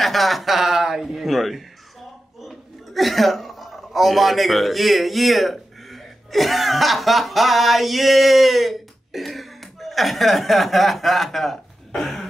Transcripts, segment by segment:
yeah. Right. oh my Yeah, nigga. facts. Yeah, yeah.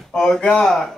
oh God.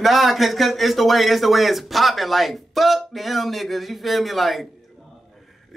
Nah, cause, cause it's the way it's the way it's popping. Like fuck them niggas. You feel me? Like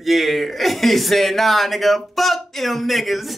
yeah. he said nah, nigga. Fuck them niggas.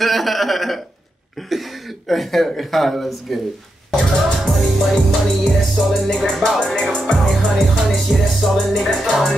Alright, let's get it. Money, money, money, yeah, that's all a nigga about. Honey, honey, hundreds, yeah, that's all a nigga count.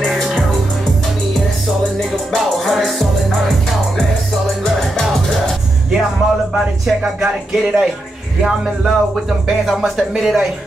Money, yeah, that's all a nigga about. Hundreds, all a nigga count, that's all a nigga about. Yeah, I'm all about a check, I gotta get it, ayy. Yeah, I'm in love with them bands, I must admit it, ayy.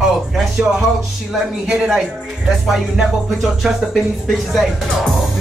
Oh, that's your hoe, she let me hit it, ayy. That's why you never put your trust up in these bitches, ayy.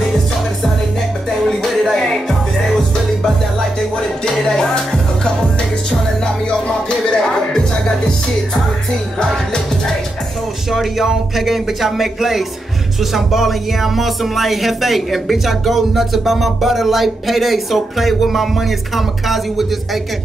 Niggas talking inside their neck, but they ain't really with it, ayy. If they was really about that life, they would've did it, ayy. A couple niggas tryna knock me off my pivot, ayy. But bitch, I got this shit to a T, like liquid. So shorty, I don't play game, bitch, I make plays. Switch, I'm ballin', yeah, I'm awesome like Hefe. And bitch, I go nuts about my butter like payday. So play with my money, it's kamikaze with this AK.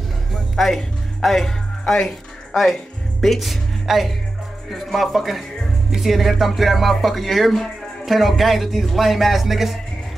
Hey, hey, hey, hey, bitch, hey, this motherfucker. You see a nigga thumb through that motherfucker, you hear me? Play no games with these lame ass niggas.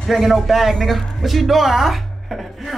You ain't get no bag, nigga. What you doing, huh?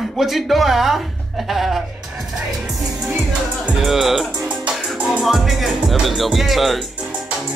what you doing, huh? Yeah. That bitch gonna be Yeah. turned.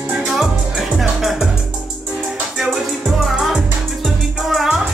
You know? Said, what you doing, huh? This what you doing, huh?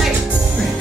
Hey.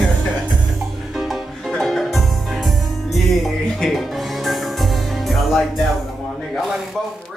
yeah. yeah. I like that one, my nigga. I like them both.